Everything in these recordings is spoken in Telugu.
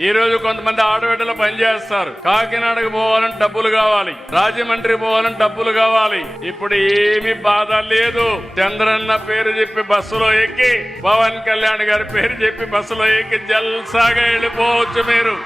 ఈ రోజు కొంతమంది ఆడబిడ్డలు పనిచేస్తారు. కాకినాడకు పోవాలంటే డబ్బులు కావాలి. రాజమండ్రి పోవాలంటే డబ్బులు కావాలి. ఇప్పుడు ఏమి బాధ లేదు. చంద్రన్న పేరు చెప్పి బస్సులో ఎక్కి పవన్ కళ్యాణ్ గారి పేరు చెప్పి బస్సులో ఎక్కి జల్సాగా వెళ్ళిపోవచ్చు మీరు.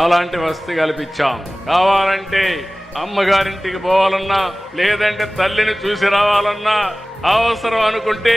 అలాంటి వసతి కల్పించాం. కావాలంటే అమ్మగారింటికి పోవాలన్నా లేదంటే తల్లిని చూసి రావాలన్నా అవసరం అనుకుంటే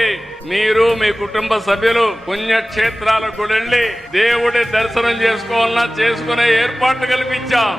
మీరు మీ కుటుంబ సభ్యులు పుణ్యక్షేత్రాలకు వెళ్ళి దేవుడి దర్శనం చేసుకోవాలన్నా చేసుకునే ఏర్పాట్లు కల్పించాం.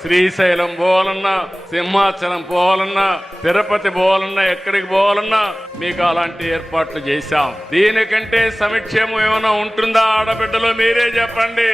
శ్రీశైలం పోవాలన్నా సింహాచలం పోవాలన్నా తిరుపతి పోవాలన్నా ఎక్కడికి పోవాలన్నా మీకు అలాంటి ఏర్పాట్లు చేశాం. దీనికంటే సమిక్షేమం ఏమైనా ఉంటుందా ఆడబిడ్డలో? మీరే చెప్పండి.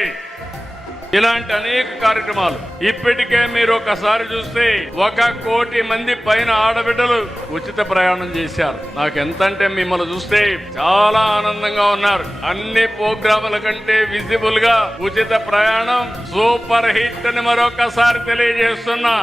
ఇలాంటి అనేక కార్యక్రమాలు ఇప్పటికే మీరు ఒకసారి చూస్తే ఒక కోటి మంది పైన ఆడబిడ్డలు ఉచిత ప్రయాణం చేశారు. నాకు ఎంత అంటే మిమ్మల్ని చూస్తే చాలా ఆనందంగా ఉన్నారు. అన్ని ప్రోగ్రాముల కంటే విజిబుల్గా ఉచిత ప్రయాణం సూపర్ హిట్ అని మరొకసారి తెలియజేస్తున్నా.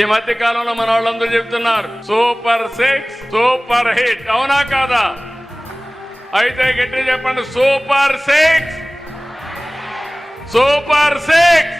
ఈ మధ్య కాలంలో మన వాళ్ళందరూ చెప్తున్నారు సూపర్ సిక్స్ సూపర్ హిట్. అవునా కాదా? అయితే గట్టి చెప్పండి సూపర్ సిక్స్ సూపర్ సిక్స్